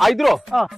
ഹൈദ്രോ.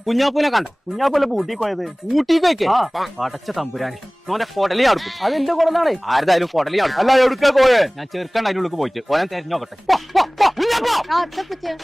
കുഞ്ഞാപ്പൂനെ കണ്ടോ? കുഞ്ഞാപ്പൂല പൂട്ടി പോയത്? ഊട്ടിക്കൊക്കെ? ആ. അടച്ച തമ്പുരാന്. ഓന്റെ കൊടലി അടുക്കും അതെന്റെ കൊടലാണേ? ആരതായാലും കൊടലി അടുക്കും അല്ല എവിടുക്കാ പോയേ? ഞാൻ ചെറുക്കണ്ട അതിനുള്ള ഉള്ളിൽ പോയിട്ട് ഓനെ തെരഞ്ഞോക്കട്ടെ.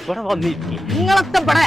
ഇവിടെ വന്നിരിക്കും. ഇവിടെ.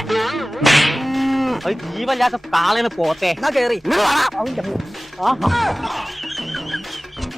അത് ജീവല്ലാത്ത കാളേനെ പോത്തെ കേറി.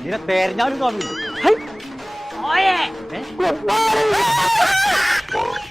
ഇതിനെ തെരഞ്ഞാലും തോന്നുന്നു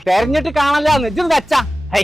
തെരഞ്ഞിട്ട് കാണല്ലാന്ന് ഇജ്ജ് വെച്ചാ. ഹൈ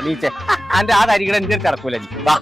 നീച്ചേ അന്റെ ആ തരികട എന്റെ നീ. വാ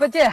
പറ്റേ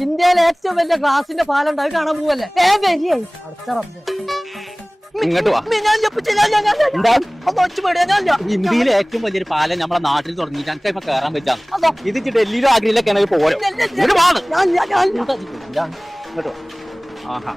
ഇന്ത്യയിലെ ഏറ്റവും വലിയ ഗ്ലാസിന്റെ പാലം അത് കാണാൻ പോവല്ലേ വേഗം വരികയായി അടുത്ത റബ്ബേ. ഇങ്ങോട്ട് വാ. ഇന്ത്യയിലെ ഏറ്റവും വലിയൊരു പാലം നമ്മളെ നാട്ടിൽ തുടങ്ങിയിട്ട് എനിക്ക് ഇപ്പൊ കയറാൻ പറ്റാം ഇത് ഡൽഹിയിലോ ആഗ്രയിലൊക്കെ ആണെങ്കിൽ പോരോ. ഇങ്ങോട്ട്. ആഹാ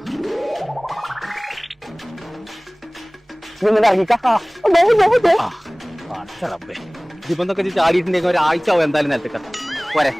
ആ, പടച്ച റബ്ബേ. ഇതിപ്പോ എന്തൊക്കെ ചാടിയിട്ടുണ്ടെങ്കിൽ ഒരാഴ്ച എന്തായാലും നിലത്തേക്ക്. പോരെ.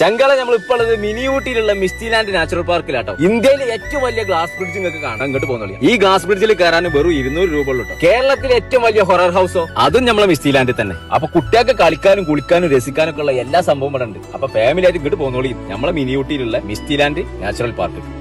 ചങ്കള നമ്മൾ ഇപ്പോൾ ഉള്ളത് മിനി ഊട്ടിയിലുള്ള മിസ്റ്റിലാൻഡ് നാച്ചുറൽ പാർക്കിലാട്ടോ. ഇന്ത്യയിലെ ഏറ്റവും വലിയ ഗ്ലാസ് ബ്രിഡ്ജ് നിങ്ങൾക്ക് കാണാൻ ഇങ്ങോട്ട് പോകുന്നുള്ളൂ ഈ ഗ്ലാസ് ബ്രിഡ്ജിൽ കയറാൻ വെറും ഇരുന്നൂറ് രൂപ ഉള്ളൂ. കേരളത്തിലെ ഏറ്റവും വലിയ ഹൊറർ ഹൗസോ അതും നമ്മളെ മിസ്റ്റിലാൻഡിൽ തന്നെ. അപ്പൊ കുട്ടികൾക്ക് കളിക്കാനും കുളിക്കാനും രസിക്കാനും ഒക്കെ ഉള്ള എല്ലാ സംഭവം ഇവിടെ ഉണ്ട്. അപ്പൊ ഫാമിലി ആയിട്ട് ഇങ്ങോട്ട് പോകുന്നോളി നമ്മളെ മിനി ഊട്ടിയിലുള്ള മിസ്റ്റിലാൻഡ് നാച്ചുറൽ പാർക്ക്.